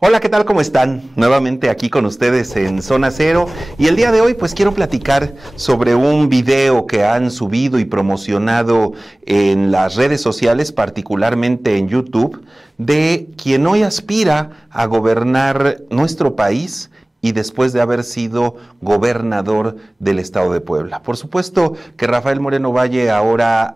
Hola, ¿qué tal? ¿Cómo están? Nuevamente aquí con ustedes en Zona Cero y el día de hoy pues quiero platicar sobre un video que han subido y promocionado en las redes sociales, particularmente en YouTube, de quien hoy aspira a gobernar nuestro país y después de haber sido gobernador del estado de Puebla. Por supuesto que Rafael Moreno Valle ahora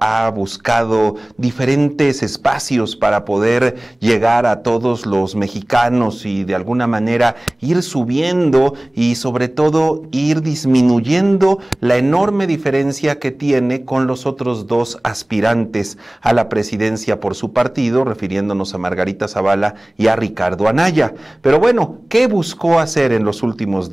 ha buscado diferentes espacios para poder llegar a todos los mexicanos y de alguna manera ir subiendo y sobre todo ir disminuyendo la enorme diferencia que tiene con los otros dos aspirantes a la presidencia por su partido, refiriéndonos a Margarita Zavala y a Ricardo Anaya. Pero bueno, ¿qué buscó hacer en los últimos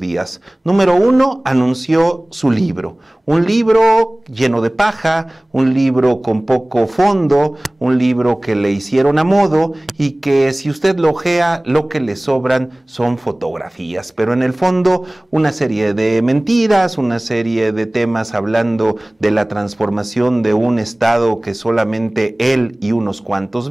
días. Número uno, anunció su libro. Un libro lleno de paja, un libro con poco fondo, un libro que le hicieron a modo y que si usted lo ojea, lo que le sobran son fotografías. Pero en el fondo, una serie de mentiras, una serie de temas hablando de la transformación de un Estado que solamente él y unos cuantos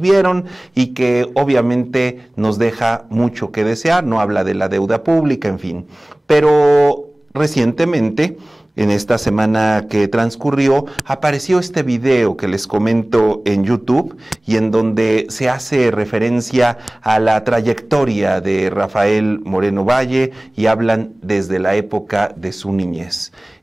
vieron y que obviamente nos deja mucho que desear. No habla de la deuda pública, en fin. Pero recientemente, en esta semana que transcurrió, apareció este video que les comento en YouTube y en donde se hace referencia a la trayectoria de Rafael Moreno Valle y hablan desde la época de su niñez.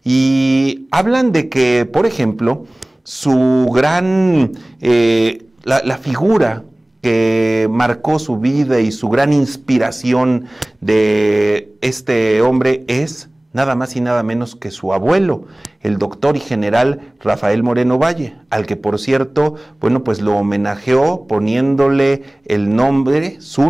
Y hablan de que, por ejemplo, su gran, eh, la, la figura que marcó su vida y su gran inspiración de este hombre es nada más y nada menos que su abuelo, el doctor y general Rafael Moreno Valle, al que por cierto, bueno, pues lo homenajeó poniéndole el nombre, su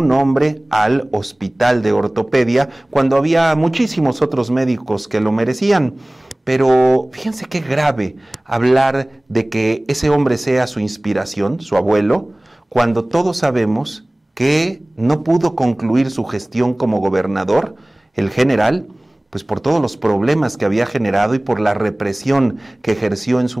nombre, al Hospital de Ortopedia, cuando había muchísimos otros médicos que lo merecían. Pero fíjense qué grave hablar de que ese hombre sea su inspiración, su abuelo, cuando todos sabemos que no pudo concluir su gestión como gobernador, el general, pues por todos los problemas que había generado y por la represión que ejerció en su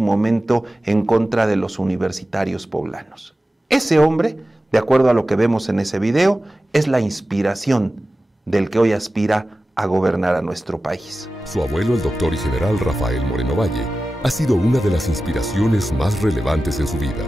momento en contra de los universitarios poblanos. Ese hombre, de acuerdo a lo que vemos en ese video, es la inspiración del que hoy aspira a gobernar a nuestro país. Su abuelo, el doctor y general Rafael Moreno Valle, ha sido una de las inspiraciones más relevantes en su vida.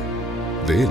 De él,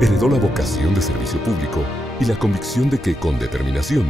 heredó la vocación de servicio público y la convicción de que con determinación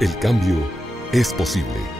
el cambio es posible.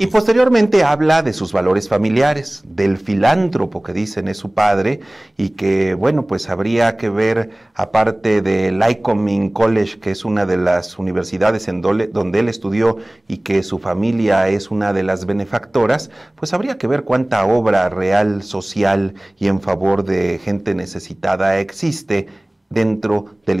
Y posteriormente habla de sus valores familiares, del filántropo que dicen es su padre y que, bueno, pues habría que ver, aparte de Lycoming College, que es una de las universidades en donde él estudió y que su familia es una de las benefactoras, pues habría que ver cuánta obra real, social y en favor de gente necesitada existe dentro del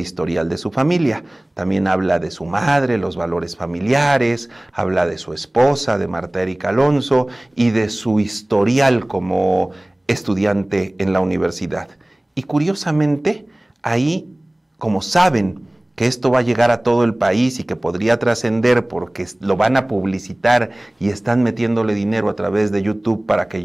historial de su familia. También habla de su madre, los valores familiares, habla de su esposa, de Marta Erika Alonso, y de su historial como estudiante en la universidad. Y curiosamente, ahí, como saben que esto va a llegar a todo el país y que podría trascender porque lo van a publicitar y están metiéndole dinero a través de YouTube para que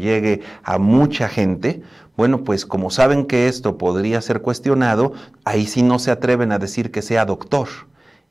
llegue a mucha gente, bueno, pues como saben que esto podría ser cuestionado, ahí sí no se atreven a decir que sea doctor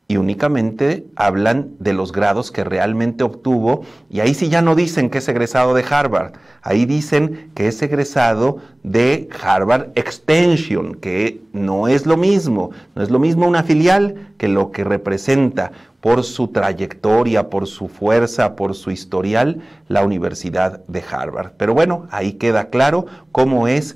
y únicamente hablan de los grados que realmente obtuvo y ahí sí ya no dicen que es egresado de Harvard, ahí dicen que es egresado de Harvard Extension, que no es lo mismo, no es lo mismo una filial que lo que representa por su trayectoria, por su fuerza, por su historial, la Universidad de Harvard. Pero bueno, ahí queda claro cómo es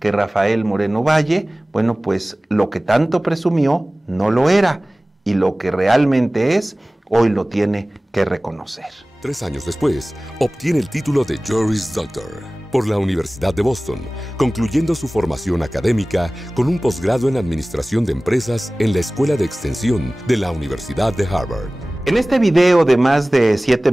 que Rafael Moreno Valle, bueno, pues lo que tanto presumió no lo era y lo que realmente es, hoy lo tiene que reconocer. Tres años después, obtiene el título de Juris Doctor por la Universidad de Boston, concluyendo su formación académica con un posgrado en Administración de Empresas en la Escuela de Extensión de la Universidad de Harvard. En este video de más de siete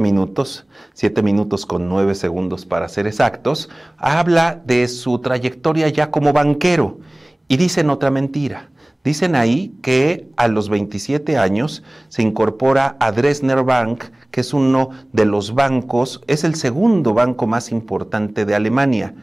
minutos, siete minutos con nueve segundos para ser exactos, habla de su trayectoria ya como banquero y dicen otra mentira. Dicen ahí que a los 27 años se incorpora a Dresdner Bank, que es uno de los bancos, es el segundo banco más importante de Alemania.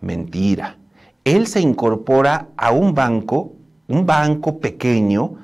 Mentira. Él se incorpora a un banco, un banco pequeño,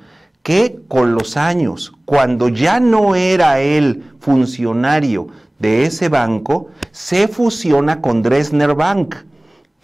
que con los años, cuando ya no era él funcionario de ese banco, se fusiona con Dresdner Bank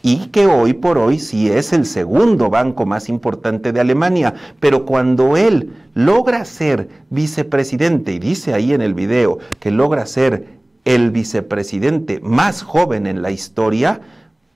y que hoy por hoy sí es el segundo banco más importante de Alemania. Pero cuando él logra ser vicepresidente, y dice ahí en el video que logra ser el vicepresidente más joven en la historia,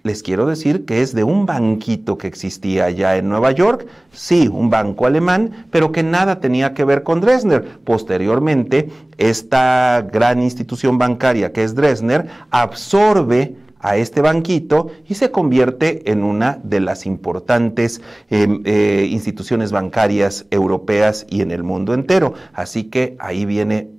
les quiero decir que es de un banquito que existía allá en Nueva York, sí, un banco alemán, pero que nada tenía que ver con Dresdner. Posteriormente, esta gran institución bancaria que es Dresdner absorbe a este banquito y se convierte en una de las importantes em, eh, instituciones bancarias europeas y en el mundo entero. Así que ahí viene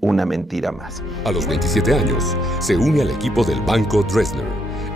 una mentira más. A los 27 años, se une al equipo del Banco Dresdner,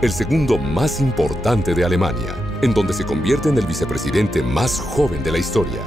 el segundo más importante de Alemania, en donde se convierte en el vicepresidente más joven de la historia.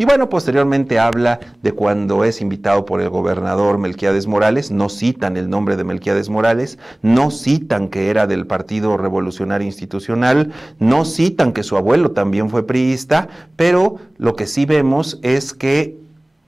Y bueno, posteriormente habla de cuando es invitado por el gobernador Melquiades Morales, no citan el nombre de Melquiades Morales, no citan que era del Partido Revolucionario Institucional, no citan que su abuelo también fue priista, pero lo que sí vemos es que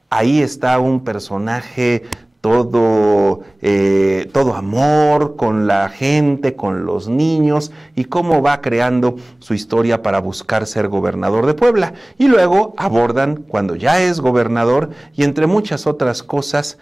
ahí está un personaje todo, eh, todo amor con la gente, con los niños y cómo va creando su historia para buscar ser gobernador de Puebla. Y luego abordan cuando ya es gobernador y entre muchas otras cosas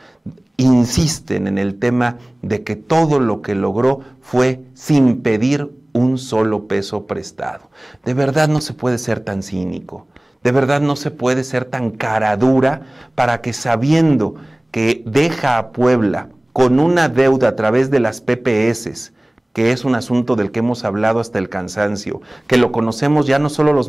insisten en el tema de que todo lo que logró fue sin pedir un solo peso prestado. De verdad no se puede ser tan cínico. De verdad no se puede ser tan cara dura para que sabiendo que deja a Puebla con una deuda a través de las PPS, que es un asunto del que hemos hablado hasta el cansancio, que lo conocemos ya no solo los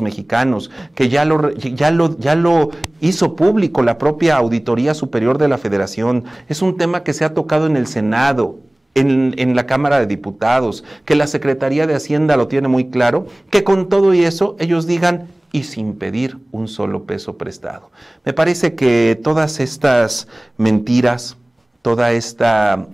mexicanos, que ya lo, ya lo, ya lo hizo público la propia Auditoría Superior de la Federación. Es un tema que se ha tocado en el Senado, en, en, la Cámara de Diputados, que la Secretaría de Hacienda lo tiene muy claro, que con todo y eso ellos digan, y sin pedir un solo peso prestado. Me parece que todas estas mentiras, toda esta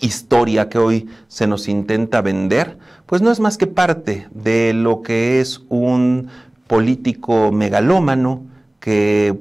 historia que hoy se nos intenta vender, pues no es más que parte de lo que es un político megalómano que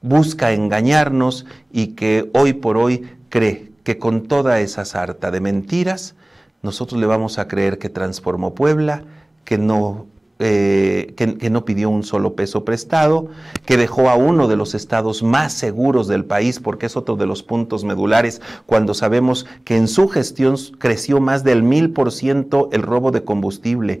busca engañarnos y que hoy por hoy cree que con toda esa sarta de mentiras, nosotros le vamos a creer que transformó Puebla, que no eh, que, no pidió un solo peso prestado, que dejó a uno de los estados más seguros del país, porque es otro de los puntos medulares, cuando sabemos que en su gestión creció más del mil por ciento el robo de combustible,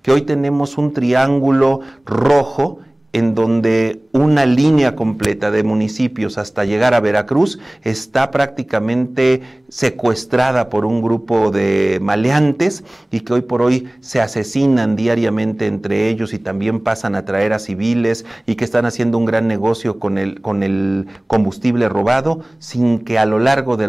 que hoy tenemos un triángulo rojo en donde una línea completa de municipios hasta llegar a Veracruz está prácticamente secuestrada por un grupo de maleantes y que hoy por hoy se asesinan diariamente entre ellos y también pasan a traer a civiles y que están haciendo un gran negocio con el, con el combustible robado sin que a lo largo de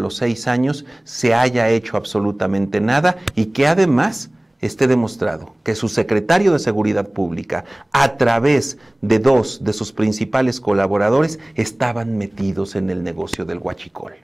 los seis años se haya hecho absolutamente nada y que además esté demostrado que su secretario de Seguridad Pública, a través de dos de sus principales colaboradores, estaban metidos en el negocio del huachicol.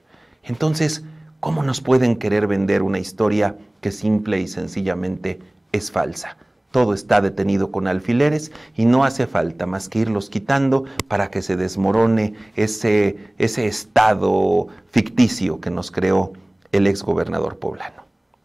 Entonces, ¿cómo nos pueden querer vender una historia que simple y sencillamente es falsa? Todo está detenido con alfileres y no hace falta más que irlos quitando para que se desmorone ese, ese estado ficticio que nos creó el exgobernador poblano.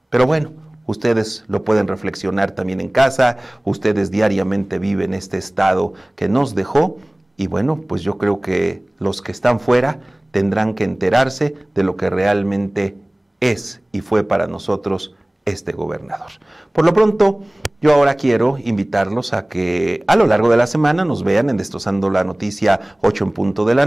Pero bueno, Ustedes lo pueden reflexionar también en casa, ustedes diariamente viven este estado que nos dejó y bueno, pues yo creo que los que están fuera tendrán que enterarse de lo que realmente es y fue para nosotros este gobernador. Por lo pronto, yo ahora quiero invitarlos a que a lo largo de la semana nos vean en Destrozando la Noticia 8 en punto de la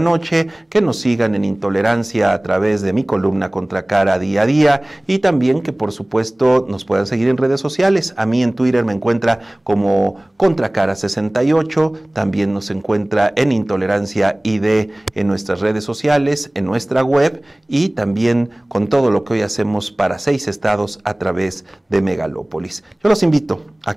noche, que nos sigan en Intolerancia a través de mi columna Contracara día a día y también que por supuesto nos puedan seguir en redes sociales. A mí en Twitter me encuentra como Contracara68, también nos encuentra en Intolerancia ID en nuestras redes sociales, en nuestra web y también con todo lo que hoy hacemos para seis estados a través de Megalópolis. Yo los invito a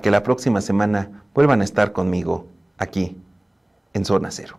que la próxima semana vuelvan a estar conmigo aquí en Zona Cero.